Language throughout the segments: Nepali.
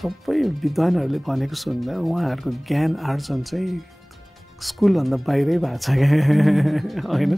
सबै विद्वानहरूले भनेको सुन्दा उहाँहरूको ज्ञान आर्जन चाहिँ स्कुलभन्दा बाहिरै भएको छ क्या। होइन?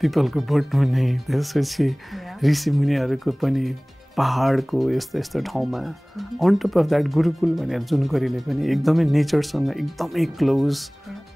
पिपलको बोट मुनि त्यसपछि ऋषि मुनिहरूको पनि पाहाडको यस्तो यस्तो ठाउँमा। On top of that Gurukul भनेर जुन गरिले पनि एकदमै नेचरसँग एकदमै क्लोज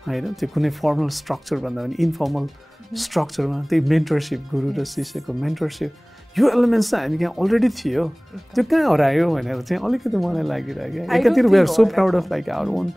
होइन? त्यो कुनै फर्मल स्ट्रक्चर भन्दा पनि इन्फर्मल स्ट्रक्चरमा त्यही मेन्टरसिप गुरु र शिष्यको मेन्टरसिप यो एलिमेन्ट्स चाहिँ हामी कहाँ अलरेडी थियो। त्यो कहाँ हरायो भनेर चाहिँ अलिकति मलाई लागिरहेको एकातिर we are so proud of like our own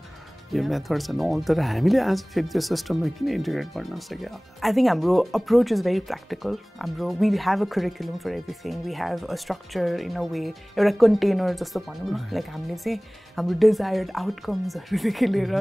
यो मेथड्स एन्ड अल तर हामीले आज फेरि त्यो सिस्टममा किन इन्टिग्रेट गर्न सक्यो? आई थिङ्क हाम्रो अप्रोच इज भेरी प्र्याक्टिकल हाम्रो we have a curriculum for everything we have a structure in a way एउटा कन्टेनर जस्तो भनौँ न। लाइक हामीले चाहिँ हाम्रो डिजायर्ड आउटकम्सहरूदेखि लिएर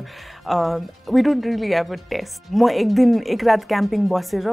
we don't really have a test म एक दिन एक रात क्याम्पिङ बसेर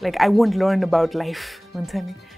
like I won't learn about life.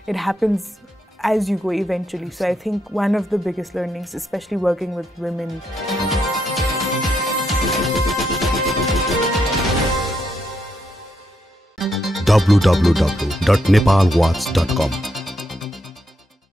It happens as you go eventually. So I think one of the biggest learnings, especially working with women, www.nepalwatts.com